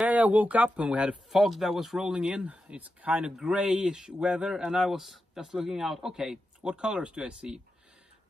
Today I woke up and we had a fog that was rolling in. It's kind of grayish weather and I was just looking out. Okay, what colors do I see?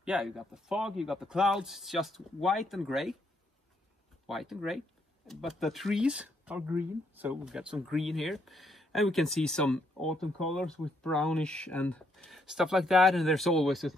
Yeah, you got the fog, you got the clouds. It's just white and gray. White and gray. But the trees are green, so we've got some green here. And we can see some autumn colors with brownish and stuff like that. And there's always a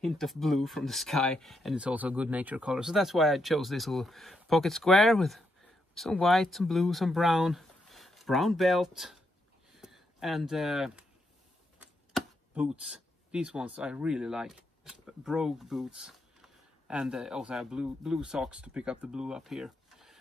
hint of blue from the sky and it's also a good nature color. So that's why I chose this little pocket square with some white, some blue, some brown, brown belt and uh, boots. These ones I really like, brogue boots and uh, also have blue blue socks to pick up the blue up here.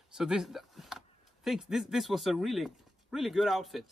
So this, I think this this was a really really good outfit.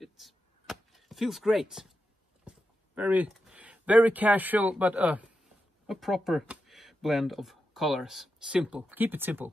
It feels great. Very very casual, but a, a proper blend of colors. Simple. Keep it simple.